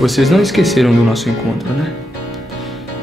Vocês não esqueceram do nosso encontro, né?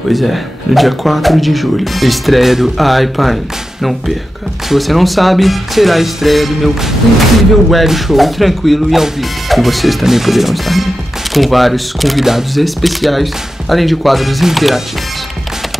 Pois é, no dia 4 de julho, estreia do iPine. Não perca. Se você não sabe, será a estreia do meu incrível web show tranquilo e ao vivo. E vocês também poderão estar nele. Com vários convidados especiais, além de quadros interativos.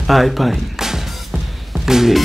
iPine. Eu irei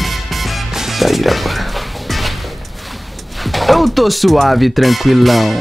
sair agora. Eu tô suave, tranquilão.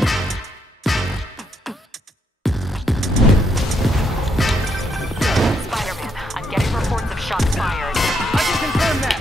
I can confirm that.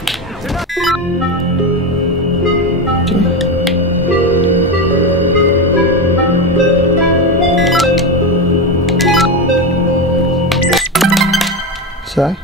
Sorry?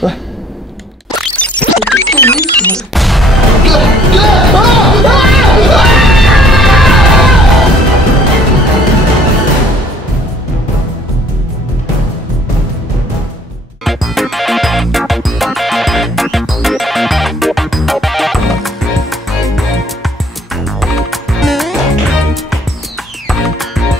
What?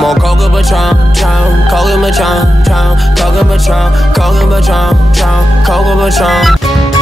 I'm on Coca Patron, Tron, Coca Patron, Tron, Coca Patron, Coca Patron, Tron, Coca Patron.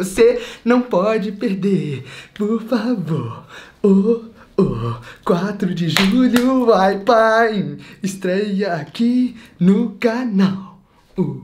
Você não pode perder, por favor. Oh, oh, 4 de julho, iPine, estreia aqui no canal. Uh,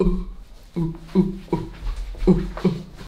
uh, uh, uh, uh, uh, uh.